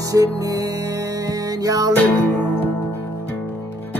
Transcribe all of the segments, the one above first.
sitting in your living room,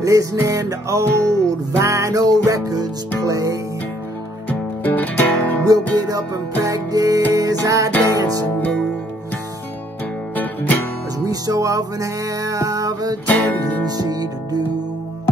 listening to old vinyl records play. We'll get up and practice our dancing moves, as we so often have a tendency to do.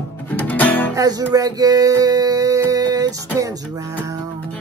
As the record spins around,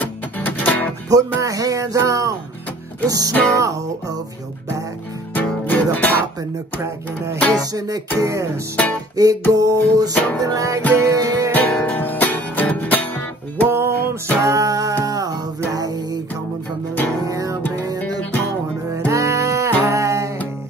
I put my hands on the small of your back with a pop and a crack and a hiss and a kiss. It goes something like this. Warm soft light coming from the lamp in the corner and I,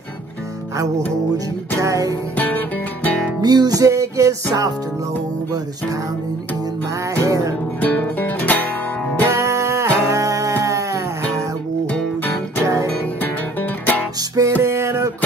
I will hold you tight. Music is soft and low, but it's pounding in my head.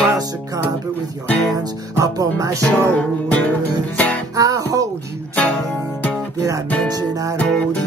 Across the carpet with your hands up on my shoulders. I hold you tight. Did I mention I'd hold you?